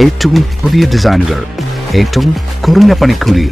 ഏറ്റവും പുതിയ ഡിസൈനുകൾ ഏറ്റവും കുറഞ്ഞ പണിക്കൂലി.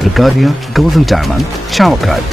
ബ്രിഗാദിയ golden diamond Chavakkad.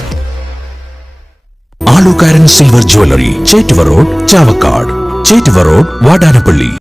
Alukkaran silver jewellery Chettuva road Chavakkad. Chettuva road Vadanappally.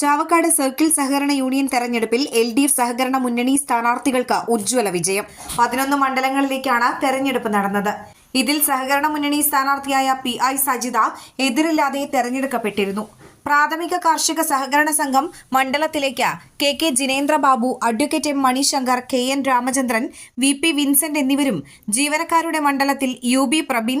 Chavakkad circle സഹകരണ യൂണിയൻ തെരഞ്ഞെടുപ്പിൽ എൽ ഡി എഫ് സഹകരണ മുന്നണി സ്ഥാനാർത്ഥികൾക്ക് ഉജ്ജ്വല വിജയം. പതിനൊന്ന് മണ്ഡലങ്ങളിലേക്കാണ് തെരഞ്ഞെടുപ്പ് നടന്നത്. ഇതിൽ സഹകരണ മുന്നണി സ്ഥാനാർത്ഥിയായ പി ഐ സജിത എതിരില്ലാതെ തെരഞ്ഞെടുക്കപ്പെട്ടിരുന്നു. പ്രാഥമിക കാർഷിക സഹകരണ സംഘം മണ്ഡലത്തിലേക്ക് K K Jinendra Babu advocate M Manishankar K N Ramachandran V P Vincent എന്നിവരും ജീവനക്കാരുടെ മണ്ഡലത്തിൽ യു ബി പ്രബീൻ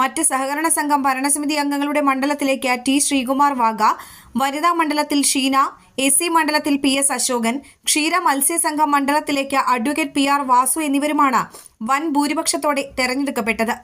മറ്റ് സഹകരണ സംഘം ഭരണസമിതി അംഗങ്ങളുടെ മണ്ഡലത്തിലേക്ക് ടി ശ്രീകുമാർ വാഗ വനിതാ മണ്ഡലത്തിൽ ഷീന എസ് സി മണ്ഡലത്തിൽ പി എസ് അശോകൻ ക്ഷീര മത്സ്യസംഘം മണ്ഡലത്തിലേക്ക് അഡ്വക്കേറ്റ് പി ആർ വാസു എന്നിവരുമാണ് വൻ ഭൂരിപക്ഷത്തോടെ തെരഞ്ഞെടുക്കപ്പെട്ടത്.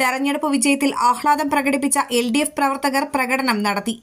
തെരഞ്ഞെടുപ്പ് വിജയത്തിൽ ആഹ്ലാദം പ്രകടിപ്പിച്ച എൽ ഡി എഫ് പ്രവർത്തകർ പ്രകടനം നടത്തി.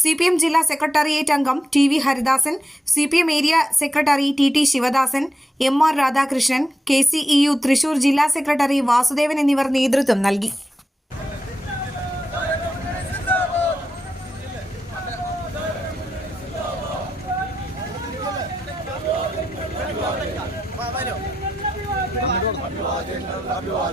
സി പി എം ജില്ലാ സെക്രട്ടേറിയറ്റ് അംഗം T V Haridasan C P M area secretary T T Sivadasan M R Radhakrishnan K C E U Thrissur ജില്ലാ സെക്രട്ടറി വാസുദേവൻ എന്നിവർ നേതൃത്വം നൽകി.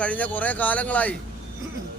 കഴിഞ്ഞ കുറേ കാലങ്ങളായി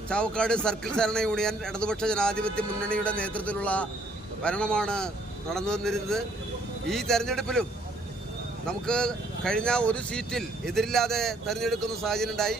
ചാവക്കാട് സർക്കിൾ സരണ യൂണിയൻ ഇടതുപക്ഷ ജനാധിപത്യ മുന്നണിയുടെ നേതൃത്വത്തിലുള്ള ഭരണമാണ് നടന്നു വന്നിരുന്നത് ഈ തെരഞ്ഞെടുപ്പിലും നമുക്ക് കഴിഞ്ഞ ഒരു സീറ്റിൽ എതിരില്ലാതെ തെരഞ്ഞെടുക്കുന്ന സാഹചര്യം ഉണ്ടായി.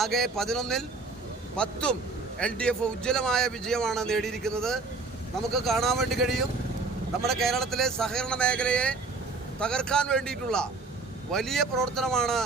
ആകെ പതിനൊന്നിൽ പത്തും എൽ ഡി എഫ് ഉജ്ജ്വലമായ വിജയമാണ് നേടിയിരിക്കുന്നത്. നമുക്ക് കാണാൻ വേണ്ടി കഴിയും. നമ്മുടെ കേരളത്തിലെ സഹകരണ മേഖലയെ തകർക്കാൻ വേണ്ടിയിട്ടുള്ള വലിയ പ്രവർത്തനമാണ്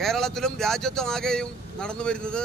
കേരളത്തിലും രാജ്യത്തും ആകെയും നടന്നു വരുന്നത്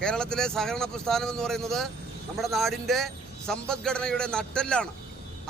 കേരളത്തിലെ സഹകരണ പ്രസ്ഥാനം എന്ന് പറയുന്നത് നമ്മുടെ നാടിന്റെ സമ്പദ്ഘടനയുടെ നട്ടെല്ലാണ്.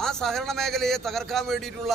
ആ സഹകരണ മേഖലയെ തകർക്കാൻ വേണ്ടിയിട്ടുള്ള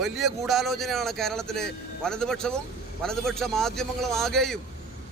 വലിയ ഗൂഢാലോചനയാണ് കേരളത്തിലെ വലതുപക്ഷവും വലതുപക്ഷ മാധ്യമങ്ങളും ആകെയും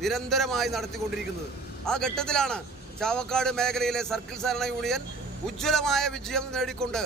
നിരന്തരമായി നടത്തിക്കൊണ്ടിരിക്കുന്നത്. ആ ഘട്ടത്തിലാണ് ചാവക്കാട് മേഖലയിലെ സർക്കിൾ സഹകരണ യൂണിയൻ ഉജ്ജ്വലമായ വിജയം നേടിക്കൊണ്ട്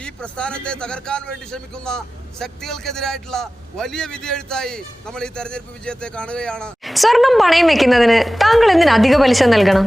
ഈ പ്രസ്ഥാനത്തെ തകർക്കാൻ വേണ്ടി ശ്രമിക്കുന്ന ശക്തികൾക്കെതിരായിട്ടുള്ള വലിയ വിധിയെഴുത്തായി നമ്മൾ ഈ തെരഞ്ഞെടുപ്പ് വിജയത്തെ കാണുകയാണ്. സ്വർണം പണയം വെക്കുന്നതിന് താങ്കൾ എന്തിന് അധിക പലിശ നൽകണം?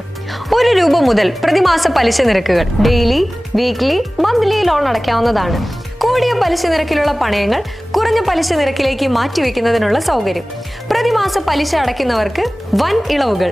ഒരു രൂപ മുതൽ പ്രതിമാസ പലിശ നിരക്കുകൾ ഡെയിലി വീക്ക്ലി മന്ത്ലി ലോൺ അടയ്ക്കാവുന്നതാണ്. കൂടിയ പലിശ നിരക്കിലുള്ള പണയങ്ങൾ കുറഞ്ഞ പലിശ നിരക്കിലേക്ക് മാറ്റിവെക്കുന്നതിനുള്ള സൗകര്യം. പ്രതിമാസ പലിശ അടയ്ക്കുന്നവർക്ക് വൻ ഇളവുകൾ.